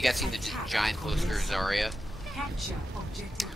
you guys seen the giant poster of Zarya?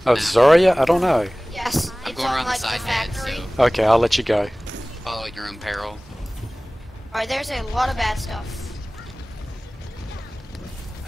Oh, Zarya? I don't know. Yes, I'm it's going around like the side the head, factory. so Okay, I'll let you go. follow at your own peril. Alright, there's a lot of bad stuff.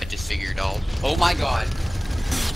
I just figured all. Oh my god!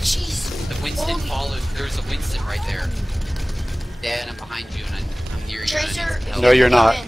Jeez. The Winston Holy- follows. There's a Winston right there. Dad, I'm behind you and I'm, I'm near you. and I need Tracer. help. No, you're go not. in.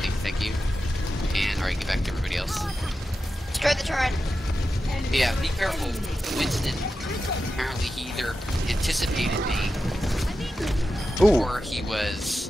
Thank, thank you. And alright, get back to everybody else. Destroy the turret. Yeah, be careful. Winston, apparently he either anticipated me Ooh. or he was.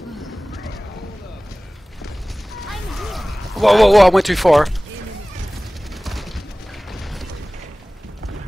Whoa, whoa, whoa, I went too far.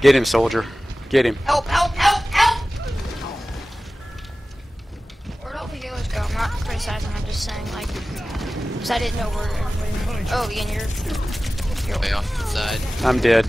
Get him, soldier. Get him. Help, help, help, help! Where'd all the healers go? I'm not criticizing, I'm just saying, like, because I didn't know where everybody. Oh, Ian, you're... You're way off to the side. I'm dead.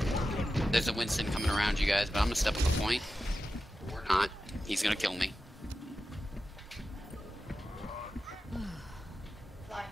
There's a Winston coming around you guys, but I'm gonna step on the point. Or not. He's gonna kill me.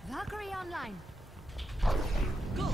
Valkyrie online. Go.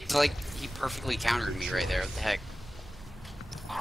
It's like he perfectly countered me right there. What the heck?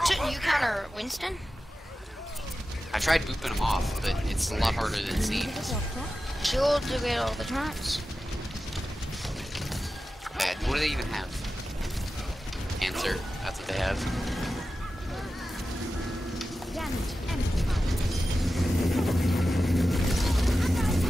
Shouldn't you counter Winston? I tried booping him off, but it's a lot harder than it seems. Shield to get all the turrets. Bad. What do they even have? Answer. That's what they have.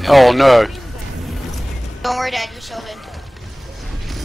Oh no. Don't worry, Dad, you're shielded.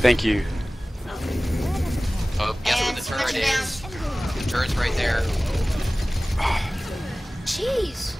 Thank you. Oh, guess And what the turret switching down. is? The turret's right there. Jeez.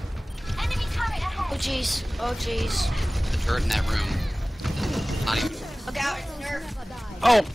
Oh, jeez. Oh, jeez. The turret in that room not. Look out, nerf. Oh.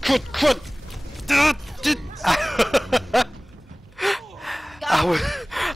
I was,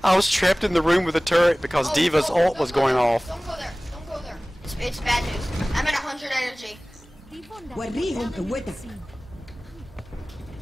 I was trapped in the room with a turret because oh, D.Va's ult was going there. off. Don't go there. Don't go there. It's, it's bad news. I'm at 100 energy.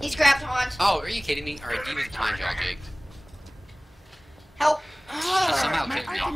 He's grabbed on. Oh, are you kidding me? Alright, D.Va's behind you, Jake. Help! Oh, somehow kicked me off.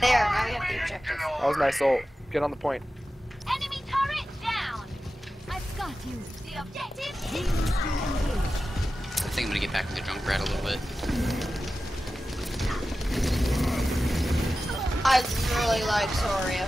There, now we have the objective. That was nice ult. Get on the point. I think I'm gonna get back to the into Junkrat a little bit. I really like Zarya.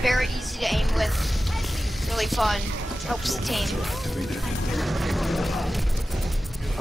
Very easy to aim with. Really fun. Helps the team.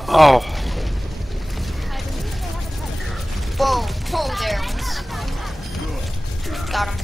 Oh, Whoa, whoa there. Got him.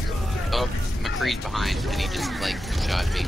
Oh, McCree's behind, and he just, like, shot me.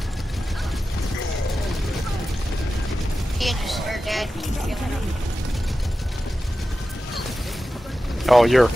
Oh, you're.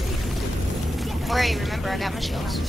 Worry, remember, I got my shields.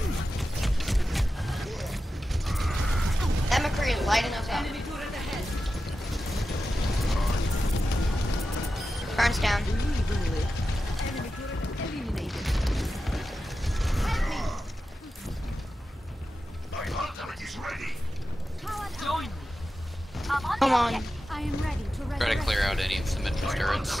Come on. I am ready to Try to clear out any of Symmetra's turrets.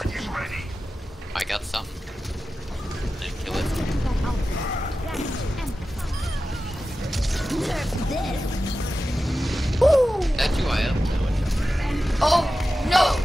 I got something. Didn't kill it. Damage. Woo! That's who I am. Oh, no!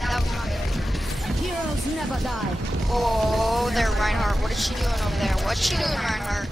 That was not good. Heroes never die. Oh, there, Reinhardt. What is she doing over there? What's she doing, Reinhardt?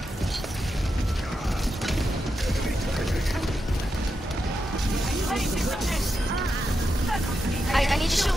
I, I need to shoot.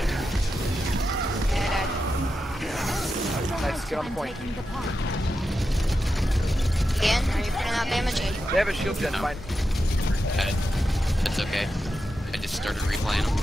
Yeah, Nice. Get on the point. taking the point. Dad. Again, are you putting out damage? They have a shield gen. No. Fine. That, that's okay. I just started replaying them.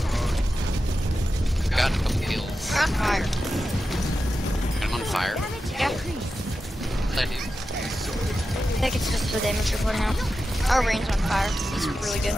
Got a couple kills. We're on fire. I'm on fire. Yeah. I do? I think it's just the damage you're putting out. Our range on fire. He's really good.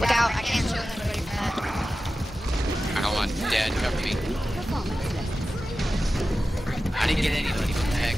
Look out, I can't show anybody from that. I don't want Dad to cover me. I didn't get anybody. What the heck?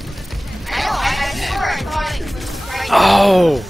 I know, I, I swear I thought it was right. Oh,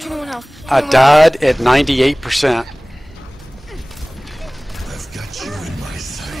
21 health. I died at 98%.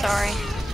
Sorry.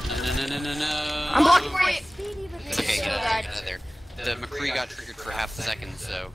No, no, no, no, no, no. I'm blocking for you. It's okay, get Still out, uh, get out of there. the McCree got triggered for half a second, so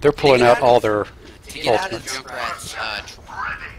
They're pulling out all their to get out of the ultimates. Junkrat's uh,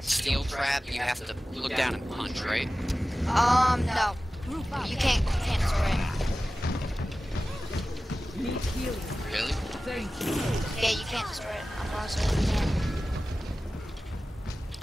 steel trap, you have to look down and punch, right? Um, no. You can't, you can't destroy it. Really? Yeah, you can't destroy it. I'm positive can't.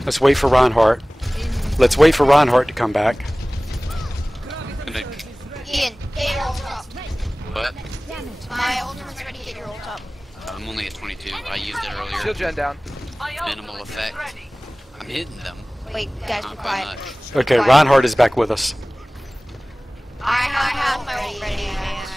Let's wait for Reinhardt. Let's wait for Reinhardt to come back. Ian, get your ult up. What? My ultimate's ready, get your ult up. I'm only at 22. I used it earlier. Shield gen down. Minimal effect. I'm hitting them. Wait, guys, be Not by quiet. much. Okay, Quiet. Reinhardt is back with us. I, I have my ult ready and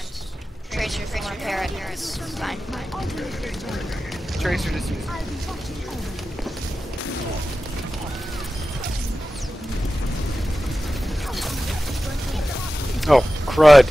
Tracer, Tracer, Parrot, it's fine. Tracer just used. Oh, crud.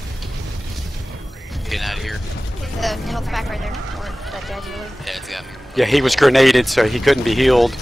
Getting out of here. The health back right there. Or that dead really. Yeah, it's got me. Yeah, he was grenaded, so he couldn't be healed.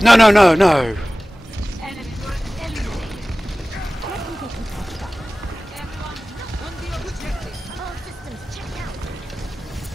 No, no, no, no.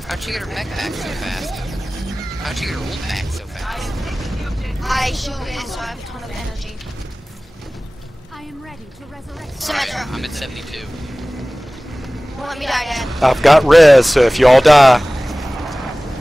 How'd she get her mech back so fast? How'd she get her ult back so fast? I shielded it, so I have a ton of energy. I am ready to resurrect. Symmetra, I'm at 72. Won't let me die, Dad. I've got res, so if you all die,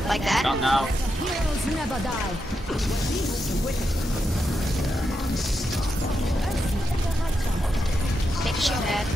Like that? Not now. Heroes never die. Take a shield, Dad.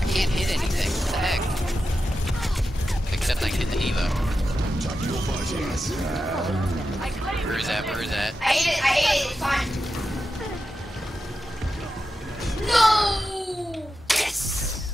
I can't hit anything. What the heck? Except I can hit the Evo. Where is that? Where is that? I hate it, I hate it, it's fine. No!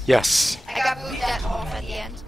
Yes! yes. I got moved that off at the end.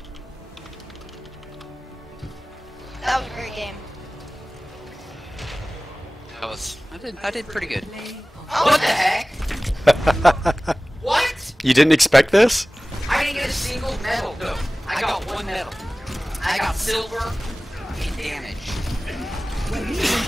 That was a great game. I was. I did. I did pretty good. Oh, What the heck? What? you didn't expect this? I didn't get a single medal. No, I got one medal. I got silver and damage.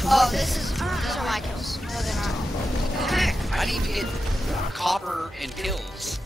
Oh, this is, these are my kills. No, they're not. I didn't even get copper and kills.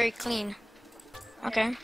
Very clean. Okay.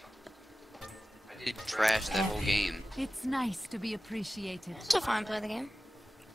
I did trash that whole game. It's nice to be appreciated. Still fine, play the game.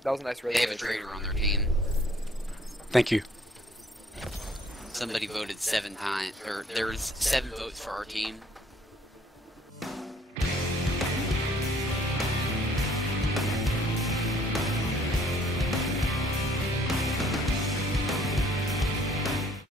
That was a nice They have a traitor on their team. Thank you. Somebody voted seven times, or there was seven votes for our team,